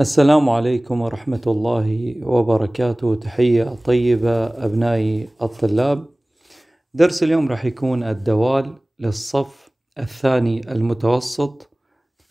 السلام عليكم ورحمة الله وبركاته. تحية طيبة أبنائي الطلاب. درس اليوم راح يكون الدوال للصف الثاني المتوسط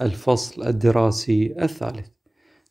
الفصل الدراسي الثالث.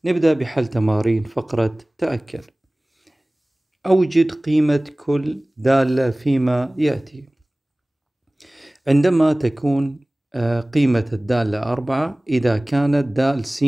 نبدأ بحل تمارين فقرة تأكد أوجد قيمة كل دالة فيما يأتي. عندما تكون آه، قيمة الدالة أربعة إذا كانت دال س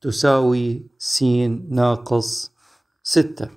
تساوي س ناقص ستة.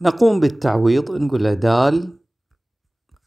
نقوم بالتعويض نقول له دال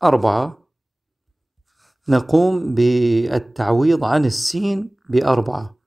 أربعة. نقوم بالتعويض عن السين بأربعة.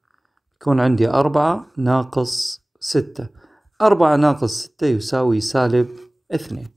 يكون عندي أربعة ناقص ستة. أربعة ناقص ستة يساوي سالب اثنين.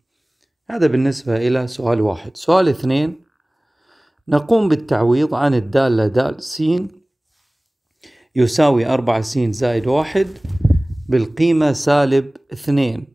هذا بالنسبة إلى سؤال واحد. سؤال اثنين نقوم بالتعويض عن الدالة دال س يساوي أربعة س زائد واحد بالقيمة سالب اثنين.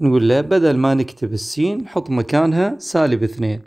نقول له بدل ما نكتب السين نحط مكانها سالب اثنين.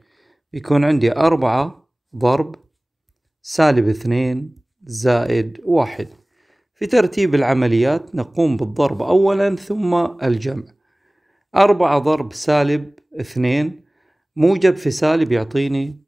يكون عندي أربعة ضرب سالب اثنين زائد واحد. في ترتيب العمليات نقوم بالضرب أولا ثم الجمع. أربعة ضرب سالب اثنين موجب في سالب يعطيني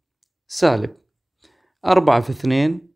سالب. أربعة في اثنين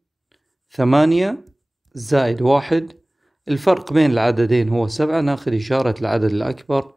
ثمانية زائد واحد. الفرق بين العددين هو سبعة ناخذ إشارة العدد الأكبر.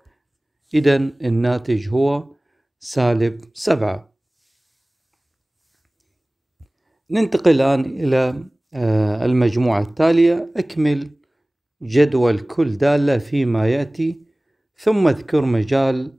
إذا الناتج هو سالب سبعة. ننتقل الآن إلى آه، المجموعة التالية. أكمل جدول كل دالة فيما يأتي ثم أذكر مجال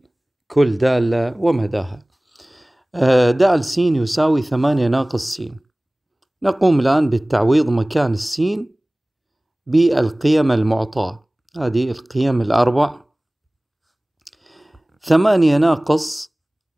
كل دالة ومداها. آه، دال س يساوي ثمانية ناقص س نقوم الآن بالتعويض مكان السين بالقيم المعطاة. هذه القيم الأربع. ثمانية ناقص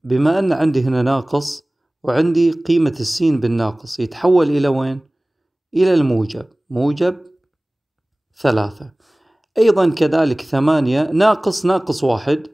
بما أن عندي هنا ناقص وعندي قيمة السين بالناقص يتحول إلى وين؟ إلى الموجب. موجب ثلاثة. أيضا كذلك ثمانية ناقص ناقص واحد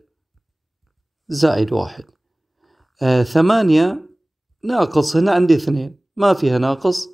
زائد واحد. آه ثمانية ناقص هنا عندي اثنين. ما فيها ناقص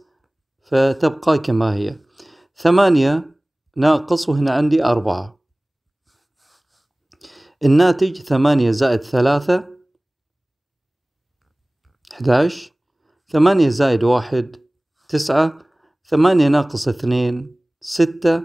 فتبقى كما هي. ثمانية ناقص وهنا عندي أربعة. الناتج ثمانية زائد ثلاثة أحداش ثمانية زائد واحد تسعة. ثمانية ناقص اثنين ستة.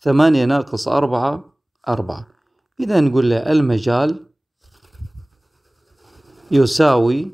ثمانية ناقص أربعة أربعة. إذا نقول له المجال يساوي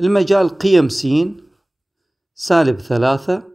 المجال قيم س سالب ثلاثة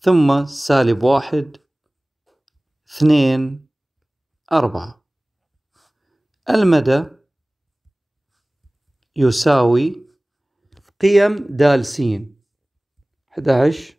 ثم سالب واحد اثنين أربعة. المدى يساوي قيم دال س أحداش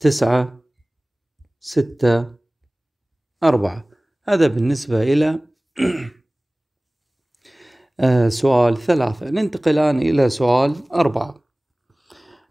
تسعة ستة أربعة. هذا بالنسبة إلى آه، سؤال ثلاثة. ننتقل الآن إلى سؤال أربعة.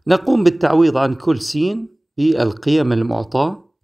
نقوم بالتعويض عن كل س بالقيم المعطاة.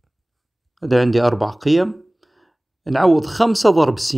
هذا عندي أربع قيم. نعوض خمسة ضرب س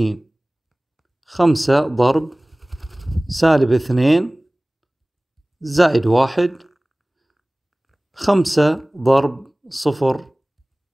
خمسة ضرب سالب اثنين زائد واحد. خمسة ضرب صفر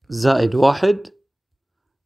زائد واحد.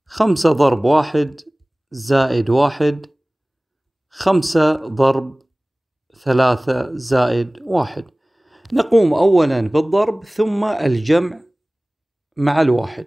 خمسة ضرب واحد زائد واحد. خمسة ضرب ثلاثة زائد واحد. نقوم أولا بالضرب ثم الجمع مع الواحد.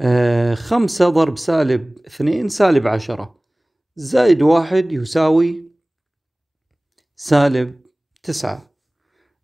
آه خمسة ضرب سالب اثنين سالب عشرة. زائد واحد يساوي سالب تسعة.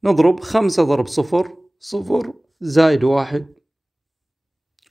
نضرب خمسة ضرب صفر صفر زائد واحد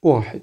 واحد.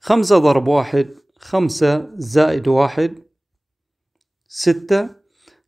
خمسة ضرب واحد خمسة زائد واحد ستة.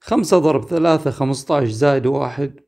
خمسة ضرب ثلاثة خمسطاش زائد واحد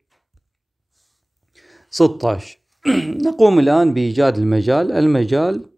ستاش نقوم الآن بإيجاد المجال. المجال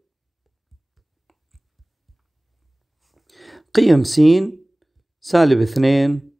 قيم س سالب اثنين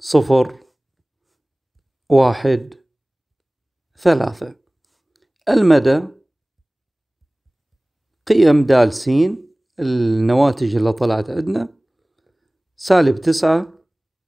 صفر واحد ثلاثة. المدى قيم د س النواتج اللي طلعت عندنا سالب تسعة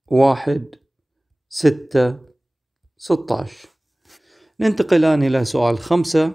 واحد ستة ستاش. ننتقل الآن إلى سؤال خمسة.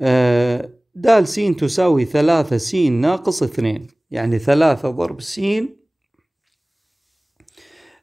آه، د س تساوي ثلاثة س ناقص اثنين. يعني ثلاثة ضرب س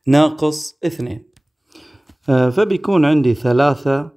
ناقص اثنين. آه، فبيكون عندي ثلاثة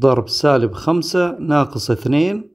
ضرب سالب خمسة ناقص اثنين.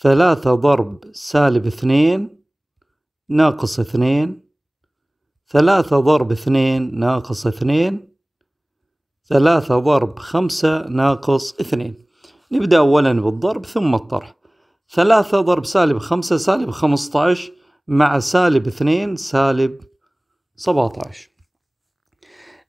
ثلاثة ضرب سالب اثنين ناقص اثنين. ثلاثة ضرب اثنين ناقص اثنين. ثلاثة ضرب خمسة ناقص اثنين. نبدأ أولا بالضرب ثم الطرح. ثلاثة ضرب سالب خمسة سالب خمسطعش مع سالب اثنين سالب سبعطعش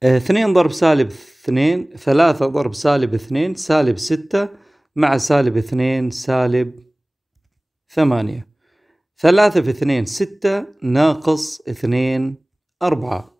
اثنين ضرب سالب اثنين ثلاثة ضرب سالب اثنين سالب ستة مع سالب اثنين سالب ثمانية. ثلاثة في اثنين ستة ناقص اثنين أربعة.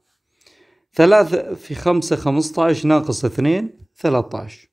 ثلاثة في خمسة خمسطعش ناقص اثنين ثلاثطعش.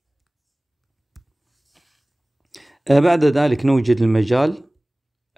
آه، بعد ذلك نوجد المجال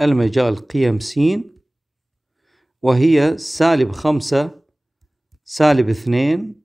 المجال قيم س وهي سالب خمسة سالب اثنين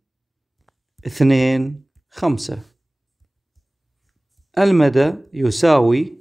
اثنين خمسة. المدى يساوي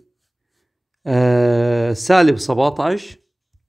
آه سالب سبعطعش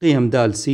قيم د س.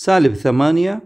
سالب ثمانية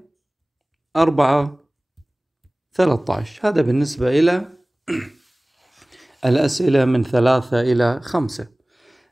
أربعة ثلاثة عشر. هذا بالنسبة إلى الأسئلة من ثلاثة إلى خمسة.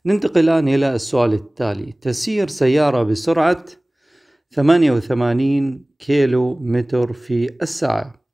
ننتقل الآن إلى السؤال التالي. تسير سيارة بسرعة 88 كيلو متر في الساعة.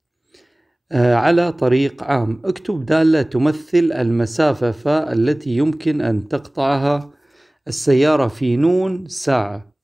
آه، على طريق عام. اكتب دالة تمثل المسافة التي يمكن أن تقطعها السيارة في نون ساعة.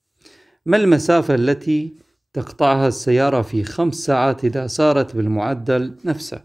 ما المسافة التي تقطعها السيارة في خمس ساعات إذا سارت بالمعدل نفسه؟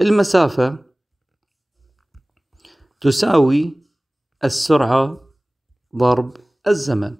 المسافة تساوي السرعة ضرب الزمن.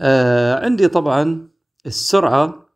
آه عندي طبعا السرعة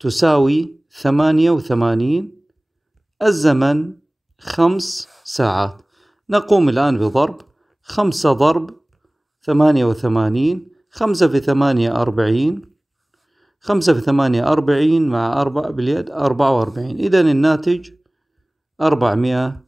تساوي ثمانية وثمانين الزمن خمس ساعات. نقوم الآن بضرب خمسة ضرب ثمانية وثمانين خمسة في ثمانية أربعين خمسة في ثمانية أربعين مع أربعة باليد أربعة وأربعين. إذا الناتج أربعمائة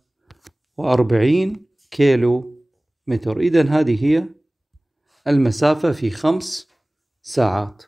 وأربعين كيلو متر. إذا هذه هي المسافة في خمس ساعات.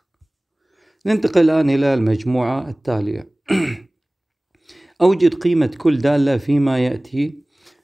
ننتقل الآن إلى المجموعة التالية. أوجد قيمة كل دالة فيما يأتي.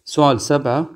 سؤال سبعة.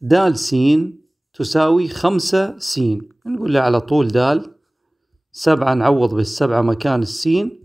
دال سين تساوي خمسة سين. نقول له على طول دال سبعة نعوض بالسبعة مكان السين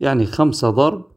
يعني خمسة ضرب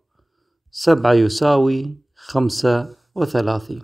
سبعة يساوي خمسة وثلاثين.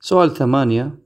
سؤال ثمانية.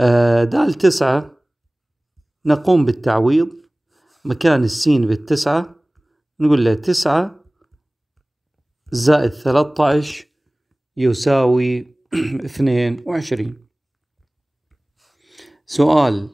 آه، دال تسعة نقوم بالتعويض. مكان السين بالتسعة. نقول له تسعة زائد ثلاثة عشر يساوي اثنين وعشرين. سؤال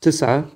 تسعة.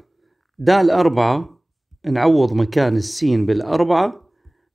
دال أربعة نعوض مكان السين بالأربعة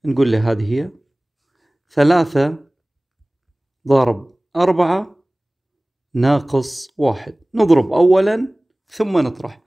نقول له هذه هي. ثلاثة ضرب أربعة ناقص واحد. نضرب أولا ثم نطرح.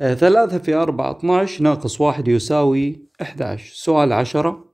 آه ثلاثة في أربعة اثناش ناقص واحد يساوي أحداش سؤال عشرة.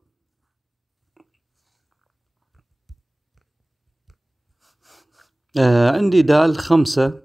آه عندي دال خمسة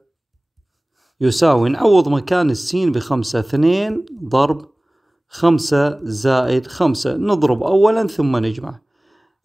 يساوي نعوض مكان السين بخمسة اثنين ضرب خمسة زائد خمسة. نضرب أولا ثم نجمع.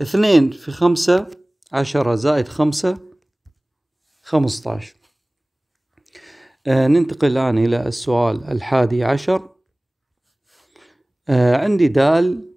اثنين في خمسة عشرة زائد خمسة خمسطعش آه ننتقل الآن إلى السؤال الحادي عشر. آه عندي دال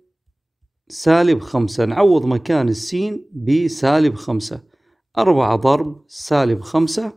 سالب خمسة. نعوض مكان السين بسالب خمسة. أربعة ضرب سالب خمسة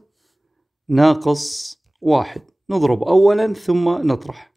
ناقص واحد. نضرب أولا ثم نطرح.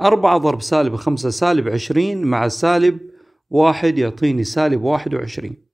أربعة ضرب سالب خمسة سالب عشرين مع سالب واحد يعطيني سالب واحد وعشرين.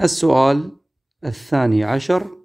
السؤال الثاني عشر.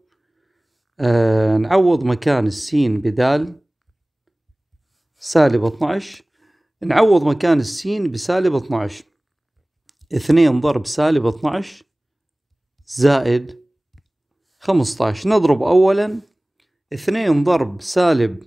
آه نعوض مكان السين بدال سالب 12 نعوض مكان السين بسالب 12 اثنين ضرب سالب 12 زائد 15 نضرب أولا. اثنين ضرب سالب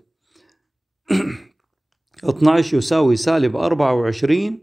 12 يساوي سالب 24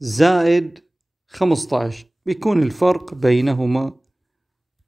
زائد 15 بيكون الفرق بينهما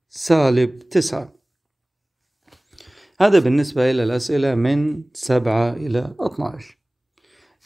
سالب 9 هذا بالنسبة إلى الأسئلة من 7 إلى 12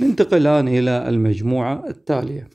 ننتقل الآن إلى المجموعة التالية.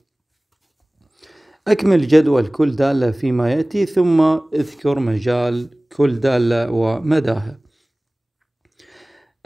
أكمل جدول كل دالة فيما يأتي ثم اذكر مجال كل دالة ومداها.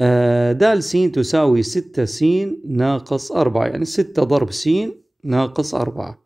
آه، دال س تساوي ستة س ناقص أربعة يعني ستة ضرب س ناقص أربعة.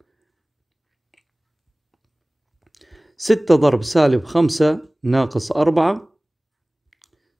ستة ضرب سالب خمسة ناقص أربعة.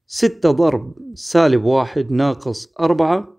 ستة ضرب سالب واحد ناقص أربعة.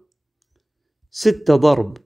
ستة ضرب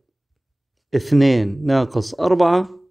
اثنين ناقص أربعة.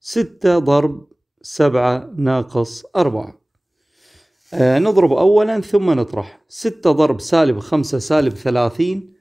ستة ضرب سبعة ناقص أربعة. آه نضرب أولا ثم نطرح. ستة ضرب سالب خمسة سالب ثلاثين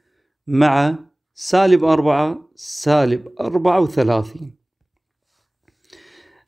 مع سالب أربعة سالب أربعة وثلاثين.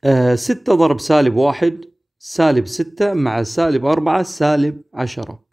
آه ستة ضرب سالب واحد سالب ستة مع سالب أربعة سالب عشرة.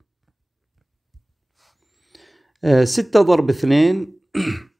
آه ستة ضرب اثنين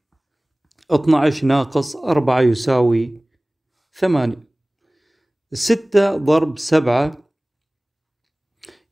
اثناعش ناقص أربعة يساوي ثمانية. ستة ضرب سبعة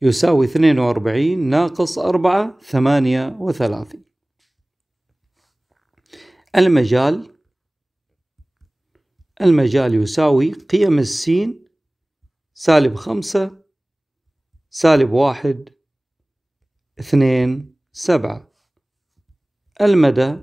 يساوي اثنين وأربعين ناقص أربعة ثمانية وثلاثين. المجال المجال يساوي قيم السين سالب خمسة سالب واحد اثنين سبعة. المدى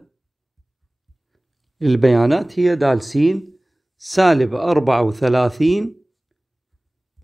للبيانات هي دال سين سالب أربعة وثلاثين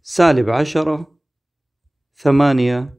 سالب عشرة ثمانية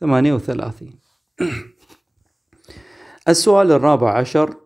ثمانية وثلاثين. السؤال الرابع عشر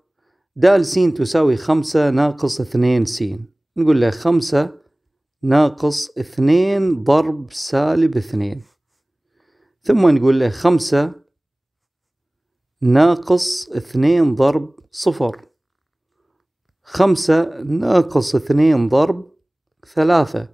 دال س تساوي خمسة ناقص اثنين س نقول له خمسة ناقص اثنين ضرب سالب اثنين. ثم نقول له خمسة ناقص اثنين ضرب صفر. خمسة ناقص اثنين ضرب ثلاثة.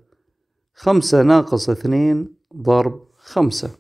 خمسة ناقص اثنين ضرب خمسة.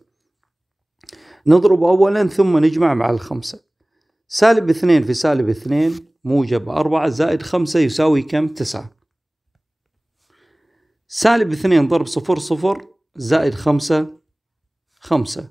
نضرب أولا ثم نجمع مع الخمسة. سالب اثنين في سالب اثنين موجب أربعة زائد خمسة يساوي كم؟ تسعة. سالب اثنين ضرب صفر صفر زائد خمسة خمسة.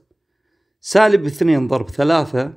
سالب اثنين ضرب ثلاثة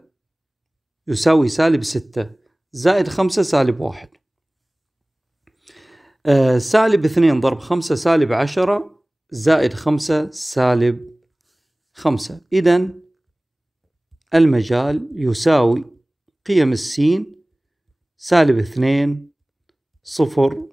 يساوي سالب ستة زائد خمسة سالب واحد. آه سالب اثنين ضرب خمسة سالب عشرة زائد خمسة سالب خمسة. إذا المجال يساوي قيم السين سالب اثنين صفر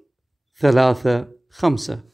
ثلاثة خمسة.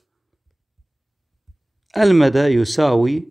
المدى يساوي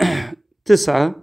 تسعة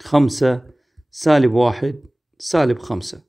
خمسة سالب واحد سالب خمسة.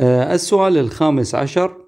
آه السؤال الخامس عشر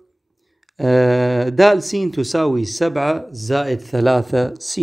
دال س تساوي سبعة زائد ثلاثة س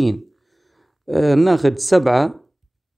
آه ناخذ سبعة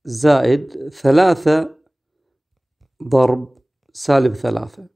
زائد ثلاثة ضرب سالب ثلاثة.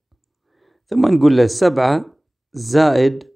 ثم نقول له سبعة زائد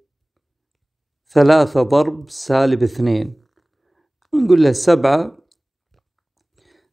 ثلاثة ضرب سالب اثنين. ونقول له سبعة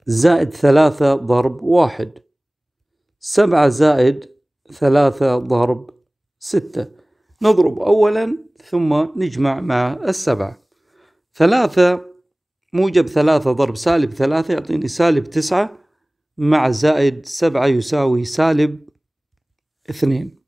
زائد ثلاثة ضرب واحد. سبعة زائد ثلاثة ضرب ستة. نضرب أولا ثم نجمع مع السبعة. ثلاثة موجب ثلاثة ضرب سالب ثلاثة يعطيني سالب تسعة مع زائد سبعة يساوي سالب اثنين.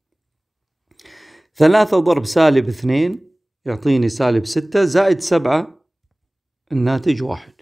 ثلاثة ضرب سالب اثنين يعطيني سالب ستة زائد سبعة الناتج واحد.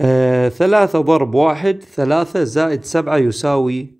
آه ثلاثة ضرب واحد ثلاثة زائد سبعة يساوي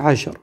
عشر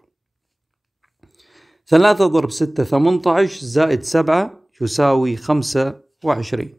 ثلاثة ضرب 6 18 زائد سبعة يساوي 25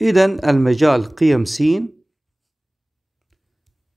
إذا المجال قيم س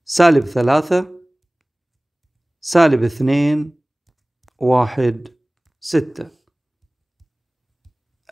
سالب ثلاثة سالب 2 1 6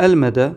المدى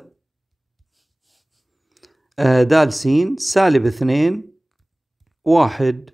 آه، دال س سالب 2 1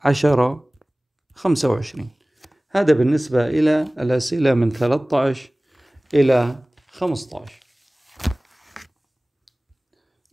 10 25 هذا بالنسبة إلى الأسئلة من ثلاثة عشر إلى خمسة عشر.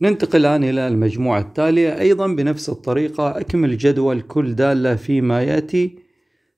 ننتقل الآن إلى المجموعة التالية. أيضا بنفس الطريقة أكمل جدول كل دالة فيما يأتي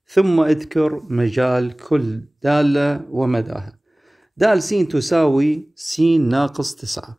ثم أذكر مجال كل دالة ومداها. دال س تساوي س ناقص تسعة.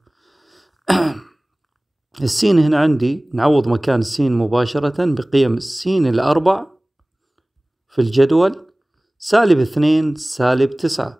السين هنا عندي نعوض مكان السين مباشرة بقيم السين الأربع. في الجدول سالب اثنين سالب تسعة.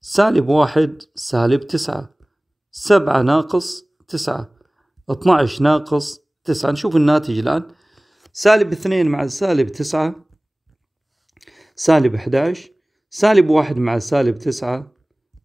سالب واحد سالب تسعة. سبعة ناقص تسعة. اثناعش ناقص تسعة. نشوف الناتج الآن. سالب اثنين مع سالب تسعة. سالب أحداش سالب واحد مع سالب تسعة.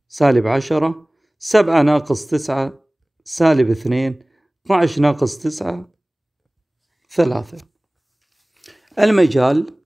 سالب عشرة. سبعة ناقص تسعة. سالب اثنين. اثناعش ناقص تسعة. ثلاثة. المجال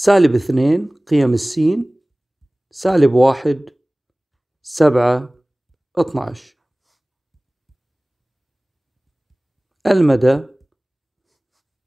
سالب اثنين قيم السين. سالب واحد سبعة اثناعش. المدى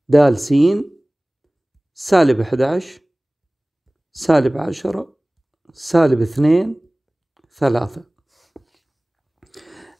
دال سين. سالب أحداش سالب عشرة سالب اثنين ثلاثة.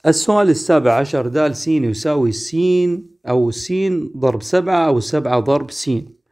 السؤال السابع عشر دال سين يساوي سين أو سين ضرب سبعة أو سبعة ضرب سين.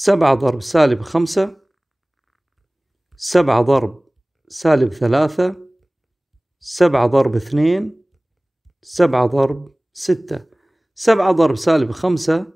سبعة ضرب سالب خمسة سبعة ضرب سالب ثلاثة سبعة ضرب اثنين سبعة ضرب ستة. سبعة ضرب سالب خمسة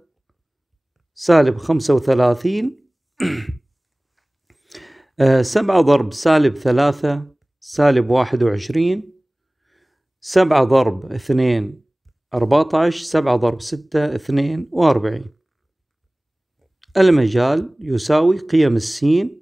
سالب خمسة وثلاثين. آه، سبعة ضرب سالب ثلاثة سالب واحد وعشرين. سبعة ضرب اثنين أربعة عشر سبعة ضرب ستة اثنين وأربعين. المجال يساوي قيم السين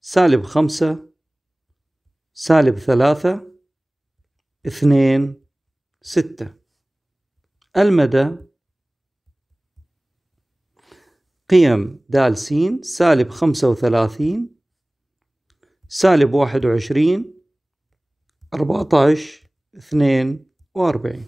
سالب خمسة سالب ثلاثة اثنين ستة. المدى قيم دال سين سالب خمسة وثلاثين سالب واحد وعشرين أربعة عشر اثنين وأربعين.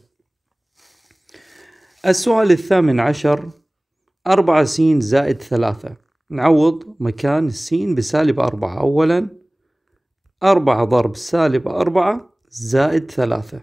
السؤال الثامن عشر أربعة سين زائد ثلاثة. نعوض مكان السين بسالب أربعة. أولا أربعة ضرب سالب أربعة زائد ثلاثة.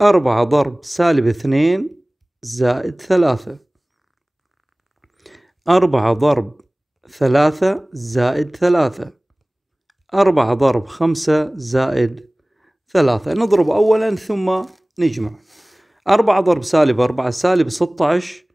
أربعة ضرب سالب اثنين زائد ثلاثة. أربعة ضرب ثلاثة زائد ثلاثة. أربعة ضرب خمسة زائد ثلاثة. نضرب أولا ثم نجمع. أربعة ضرب سالب أربعة. سالب ستة عشر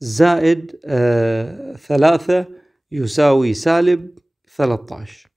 زائد آه ثلاثة يساوي سالب ثلاثة عشر.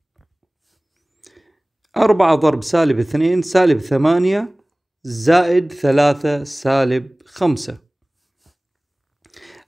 أربعة ضرب سالب اثنين سالب ثمانية زائد ثلاثة سالب خمسة.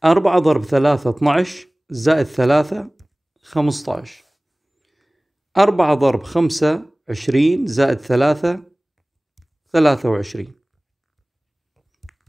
أربعة ضرب ثلاثة اثنعش زائد ثلاثة خمسطعش أربعة ضرب خمسة عشرين زائد ثلاثة ثلاثة وعشرين.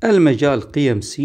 المجال قيم س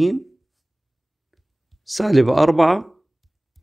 سالب أربعة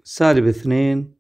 سالب اثنين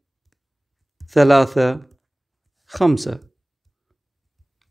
ثلاثة خمسة.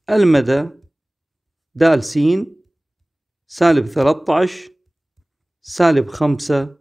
المدى دال س سالب ثلاثة عشر سالب خمسة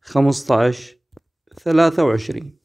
خمسة عشر ثلاثة وعشرين.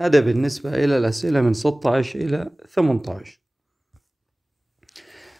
هذا بالنسبة إلى الأسئلة من ستة عشر إلى ثمانية عشر.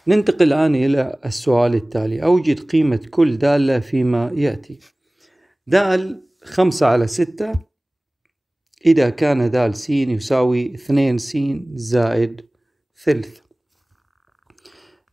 ننتقل الآن إلى السؤال التالي. أوجد قيمة كل دالة فيما يأتي. دال خمسة على ستة. إذا كان دال س يساوي اثنين س زائد ثلث.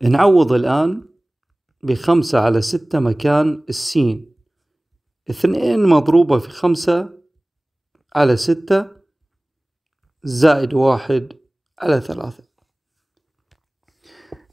نعوض الآن بخمسة على ستة مكان السين. اثنين مضروبة في خمسة على ستة زائد واحد على ثلاثة.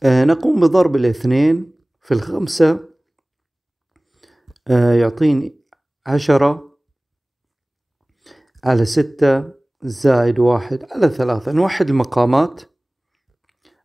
آه نقوم بضرب الاثنين في الخمسة. آه يعطيني عشرة على ستة زائد واحد على ثلاثة. نوحد المقامات.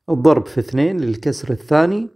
الضرب في اثنين للكسر الثاني.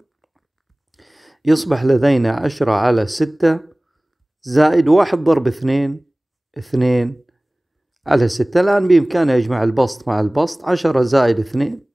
يصبح لدينا عشرة على ستة زائد واحد ضرب اثنين اثنين على ستة. الآن بإمكاني أجمع البسط مع البسط. عشرة زائد اثنين.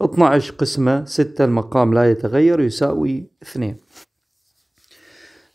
اثنا عشر قسمة. ستة المقام لا يتغير يساوي اثنين.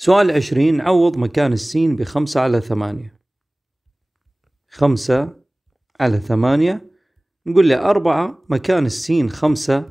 سؤال عشرين نعوض مكان السين بخمسة على ثمانية. خمسة على ثمانية. نقول له أربعة مكان السين خمسة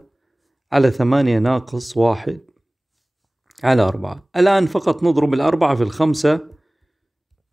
على ثمانية ناقص واحد على أربعة. الآن فقط نضرب الأربعة في الخمسة.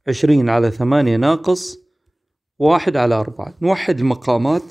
عشرين على ثمانية ناقص واحد على أربعة. نوحد المقامات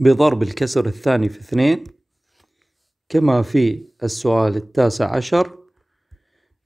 بضرب الكسر الثاني في اثنين. كما في السؤال التاسع عشر.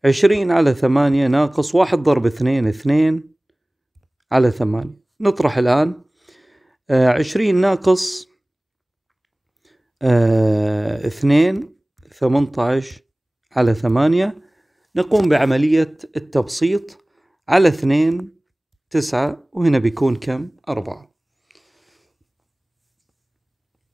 عشرين على ثمانية ناقص واحد ضرب اثنين اثنين على ثمانية. نطرح الآن. آه عشرين ناقص آه اثنين ثمانية عشر على ثمانية. نقوم بعملية التبسيط على اثنين تسعة وهنا بيكون كم؟ أربعة.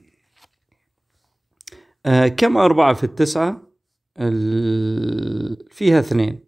آه كم أربعة في التسعة؟ فيها اثنين.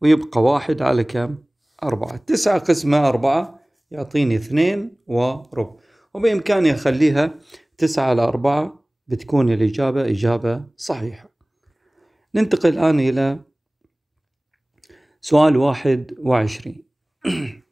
ويبقى واحد على كم؟ أربعة. تسعة قسمة أربعة يعطيني اثنين وربع. وبإمكاني أخليها تسعة على أربعة بتكون الإجابة إجابة صحيحة. ننتقل الآن إلى سؤال واحد وعشرين.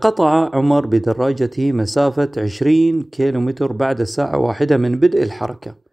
قطع عمر بدراجته مسافة عشرين كيلومتر بعد ساعة واحدة من بدء الحركة.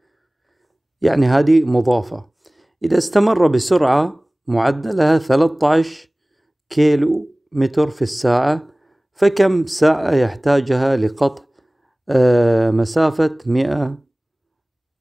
يعني هذه مضافة. إذا استمر بسرعة معدلها 13 كيلو متر في الساعة فكم ساعة يحتاجها لقطع آه، مسافة مئة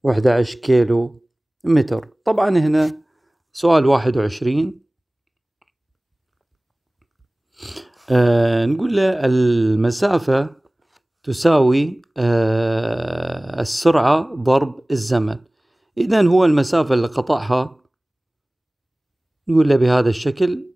وأحد عشر كيلو متر طبعا هنا سؤال واحد وعشرين. آه نقول له المسافة تساوي آه السرعة ضرب الزمن. إذا هو المسافة اللي قطعها نقول له بهذا الشكل.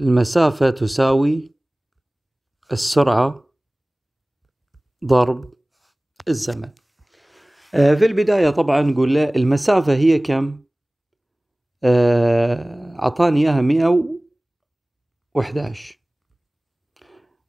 المسافة تساوي السرعة ضرب الزمن. آه في البداية طبعا نقول له المسافة هي كم؟ آه، أعطاني إياها مئة وإحداش.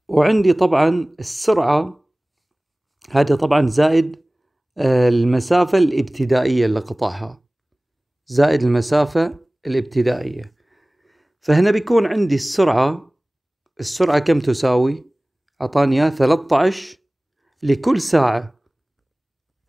وعندي طبعا السرعة هذا طبعا زائد المسافة الإبتدائية اللي قطعها. زائد المسافة الإبتدائية. فهنا بيكون عندي السرعة السرعة كم تساوي؟ أعطاني إياها 13 لكل ساعة.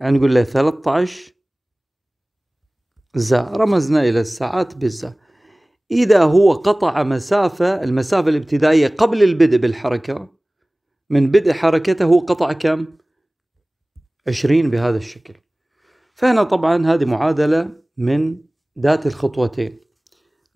يعني نقول له 13 زا. رمزنا إلى الساعات بالزا. إذا هو قطع مسافة المسافة الإبتدائية قبل البدء بالحركة من بدء حركته هو قطع كم؟ عشرين بهذا الشكل. فهنا طبعا هذه معادلة من ذات الخطوتين.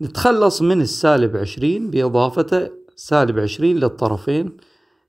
نتخلص من السالب عشرين بإضافة سالب عشرين للطرفين.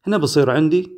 هنا بصير عندي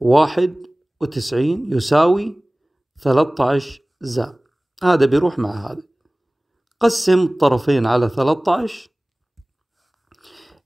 واحد وتسعين يساوي ثلاثة عشر زا هذا بيروح مع هذا. قسم الطرفين على 13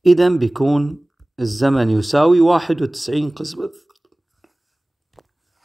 إذا بيكون الزمن يساوي واحد وتسعين قسمة.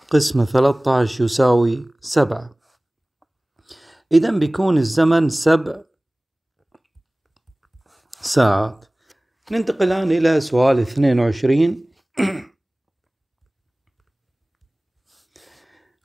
قسمة ثلاثة عشر يساوي سبعة. إذا بيكون الزمن سبع ساعات. ننتقل الآن إلى سؤال اثنين وعشرين.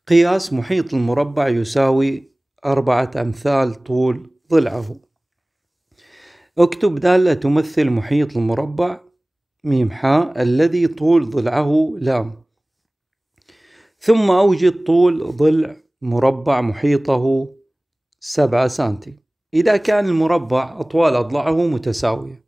قياس محيط المربع يساوي أربعة أمثال طول ضلعه اكتب دالة تمثل محيط المربع ميم حاء الذي طول ضلعه لام. ثم أوجد طول ضلع مربع محيطه سبعة سنتي. إذا كان المربع أطوال أضلاعه متساوية.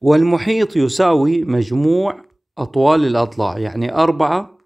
والمحيط يساوي مجموع أطوال الأضلاع يعني أربعة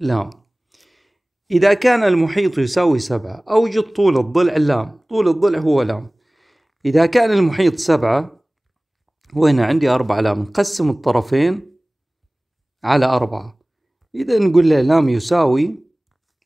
لام. إذا كان المحيط يساوي سبعة أوجد طول الضلع لام. طول الضلع هو لام. إذا كان المحيط سبعة وهنا عندي أربعة لام. نقسم الطرفين على أربعة. إذا نقول له لام يساوي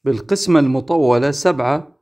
بالقسمة المطولة سبعة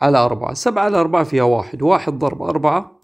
على أربعة. سبعة على أربعة فيها واحد. واحد ضرب أربعة.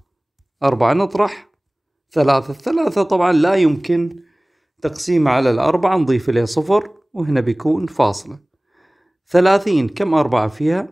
أربعة نطرح. ثلاثة. الثلاثة طبعا لا يمكن تقسيمها على الأربعة نضيف إليه صفر وهنا بيكون فاصلة. ثلاثين. كم أربعة فيها؟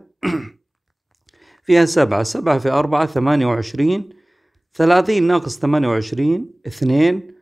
فيها سبعة. سبعة في أربعة ثمانية وعشرين. ثلاثين ناقص ثمانية وعشرين. اثنين.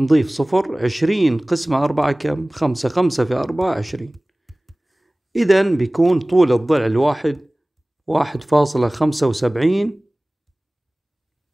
نضيف صفر عشرين قسمة أربعة كم؟ خمسة خمسة في أربعة عشرين. إذا بيكون طول الضلع الواحد واحد فاصلة خمسة وسبعين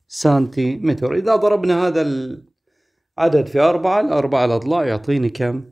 سنتيمتر. إذا ضربنا هذا العدد في أربعة الأربعة الأضلاع يعطيني كم؟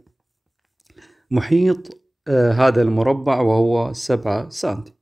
محيط آه هذا المربع وهو سبعة سنتي.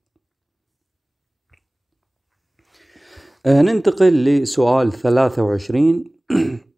آه ننتقل لسؤال ثلاثة وعشرين.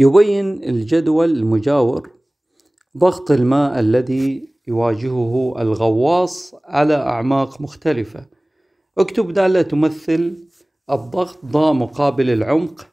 يبين الجدول المجاور ضغط الماء الذي يواجهه الغواص على أعماق مختلفة. اكتب دالة تمثل الضغط ضاء مقابل العمق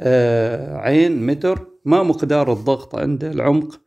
آه عين متر. ما مقدار الضغط عند العمق؟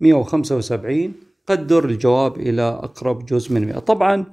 175 قدر الجواب إلى أقرب جزء من 100 طبعا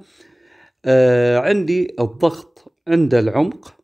آه عندي الضغط عند العمق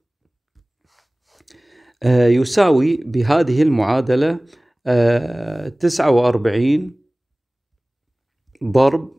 يساوي بهذه المعادلة آه تسعة وأربعين ضرب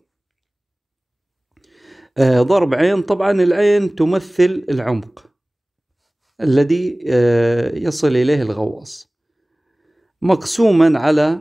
آه ضرب عين. طبعا العين تمثل العمق الذي آه يصل إليه الغواص مقسوما على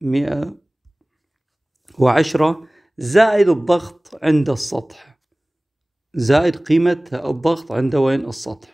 مئة وعشرة. زائد الضغط عند السطح. زائد قيمة الضغط عند وين السطح؟ آه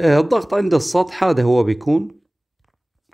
الضغط عند السطح هذا هو بيكون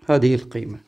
هذه القيمة.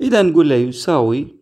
إذا نقول له يساوي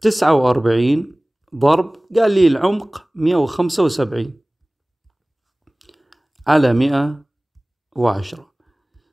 تسعة وأربعين ضرب قال لي العمق مئة وخمسة وسبعين على مئة وعشرة.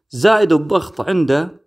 زائد الضغط عند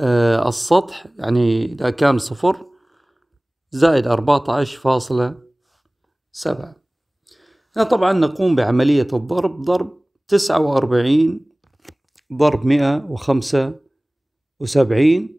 آه السطح يعني إذا كان صفر زائد أربعة عشر فاصلة سبعة. طبعا نقوم بعملية الضرب. ضرب تسعة وأربعين ضرب مئة وخمسة وسبعين.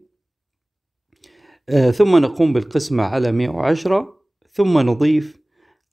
آه ثم نقوم بالقسمة على مئة وعشرة. ثم نضيف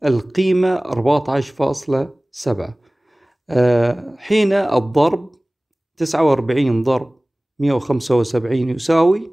القيمة أربعة عشر فاصلة سبعة. آه حين الضرب تسعة وأربعين ضرب مئة وخمسة وسبعين يساوي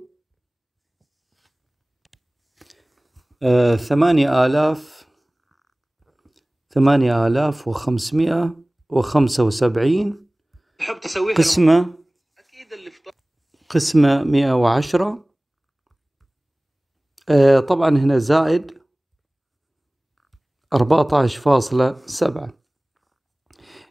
آه ثمانية آلاف ثمانية آلاف وخمسمائة وخمسة وسبعين. قسمة. قسمة مئة وعشرة. آه طبعا هنا زائد أربعة عشر فاصلة سبعة.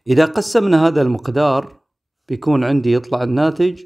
إذا قسمنا هذا المقدار بيكون عندي يطلع الناتج.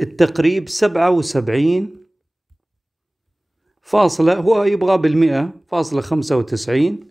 التقريب سبعة وسبعين فاصلة هو يبغى بالمئة فاصلة خمسة وتسعين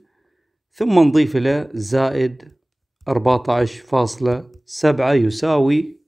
ثم نضيف له زائد أربعة عشر فاصلة سبعة يساوي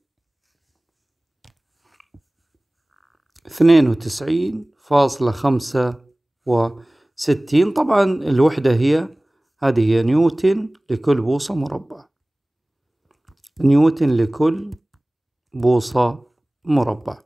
اثنين وتسعين فاصلة خمسة وستين. طبعا الوحدة هي هذه هي نيوتن لكل بوصة مربع. نيوتن لكل بوصة مربع.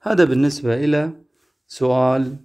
هذا بالنسبة إلى سؤال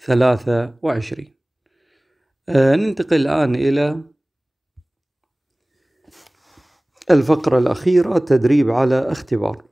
ثلاثة وعشرين. آه ننتقل الآن إلى الفقرة الأخيرة تدريب على اختبار.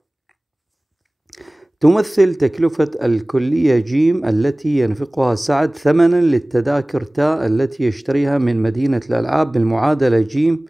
تمثل تكلفة الكلية جيم التي ينفقها سعد ثمنا للتذاكر تاء التي يشتريها من مدينة الألعاب بالمعادلة جيم.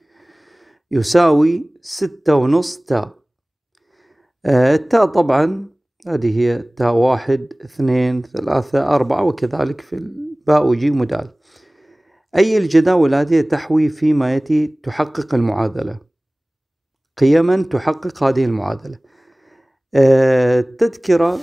يساوي ستة ونص تاء آه، التاء طبعا هذه هي تاء واحد اثنين ثلاثة أربعة وكذلك في الباء وجيم ودال أي الجداول هذه تحوي فيما يأتي تحقق المعادلة. قيما تحقق هذه المعادلة. آه، التذكرة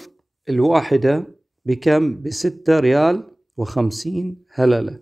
الواحدة بكم؟ بستة ريال وخمسين هللة.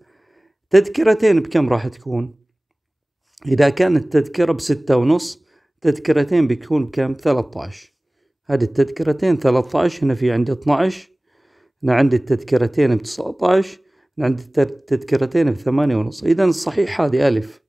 تذكرتين بكم راح تكون؟ إذا كانت تذكرة بستة ونص تذكرتين بيكون بكم؟ ثلاثة عشر. هذه التذكرتين ثلاثة عشر هنا في عندي اثنا عشر. هنا عندي التذكرتين بتسعة عشر. هنا عندي التذكرتين بثمانية ونص. إذا الصحيح هذه ألف.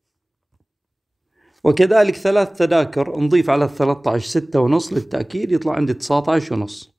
وكذلك ثلاث تذاكر نضيف على الثلاثة عشر ستة ونص للتأكيد يطلع عندي تسعة عشر ونص.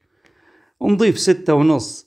نضيف ستة ونص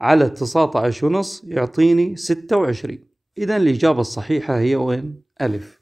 على تسعة عشر ونص يعطيني ستة وعشرين. إذا الإجابة الصحيحة هي وين؟ ألف.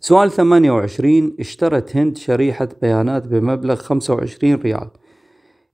سؤال ثمانية وعشرين. اشترت هند شريحة بيانات بمبلغ خمسة وعشرين ريال.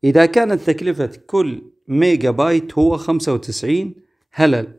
إذا كانت تكلفة كل ميجا بايت هو خمسة وتسعين هلل.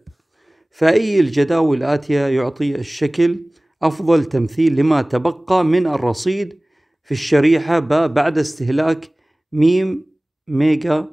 فأي الجداول الآتية يعطي الشكل أفضل تمثيل لما تبقى من الرصيد في الشريحة بعد استهلاك ميم ميجا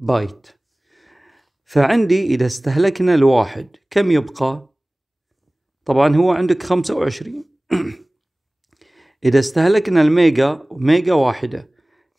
بايت. فعندي إذا استهلكنا الواحد كم يبقى؟ طبعا هو عندك خمسة وعشرين. إذا استهلكنا الميجا ميجا واحدة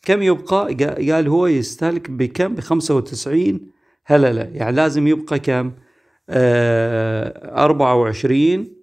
كم يبقى؟ قال هو يستهلك بكم؟ بخمسة وتسعين. هللة يعني لازم يبقى كم؟ آه، أربعة وعشرين.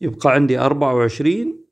يبقى عندي أربعة وعشرين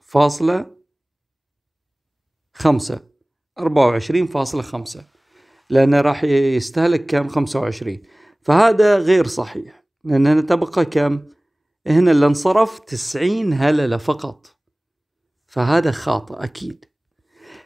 فاصلة خمسة. أربعة وعشرين فاصلة خمسة. لأنه راح يستهلك كم؟ خمسة وعشرين. فهذا غير صحيح. لأننا تبقى كم؟ هنا اللي انصرف تسعين هللة فقط. فهذا خاطئ أكيد.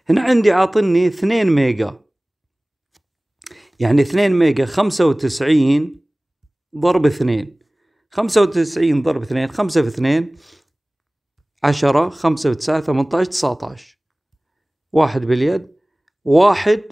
هنا عندي عاطني اثنين ميجا. يعني اثنين ميجا خمسة وتسعين ضرب اثنين. خمسة وتسعين ضرب اثنين خمسة في اثنين عشرة خمسة ثمانية عشر تسعة عشر. واحد باليد واحد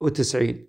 وتسعين.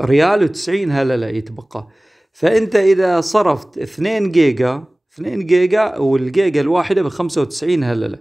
ريال وتسعين هللة يتبقى. فأنت إذا صرفت اثنين جيجا اثنين جيجا والجيجا الواحدة بخمسة وتسعين هللة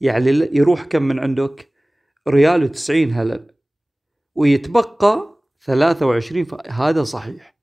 يعني يروح كم من عندك؟ ريال وتسعين هللة ويتبقى ثلاثة وعشرين هذا صحيح.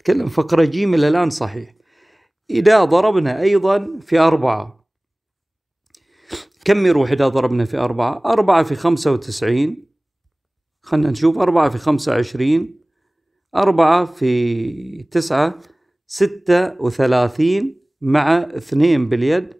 تكلم فقرة جيم إلى الآن صحيح. إذا ضربنا أيضا في أربعة. كم يروح إذا ضربنا في أربعة؟ أربعة في خمسة وتسعين. خلنا نشوف. أربعة في خمسة عشرين أربعة في تسعة ستة وثلاثين مع اثنين باليد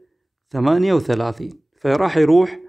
ثمانية وثلاثين. فراح يروح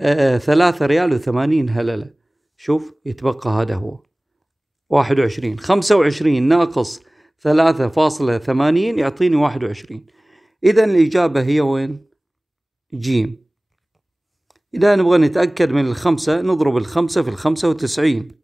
آه ثلاثة ريال وثمانين هللة. شوف يتبقى هذا هو. 21 25 ناقص 3.80 يعطيني 21 إذا الإجابة هي وين؟ جيم إذا نبغى نتأكد من الخمسة نضرب الخمسة في الخمسة وتسعين.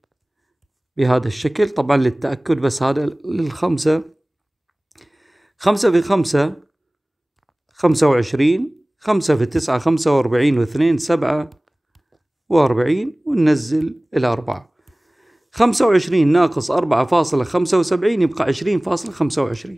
بهذا الشكل طبعا للتأكد بس هذا للخمسة. خمسة في خمسة خمسة وعشرين. خمسة في تسعة خمسة وأربعين واثنين سبعة وأربعين. وننزل الأربعة 25 ناقص 4.75 يبقى 20.25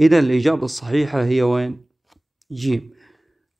إذا الإجابة الصحيحة هي وين؟ جيم.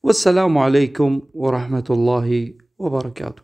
والسلام عليكم ورحمة الله وبركاته.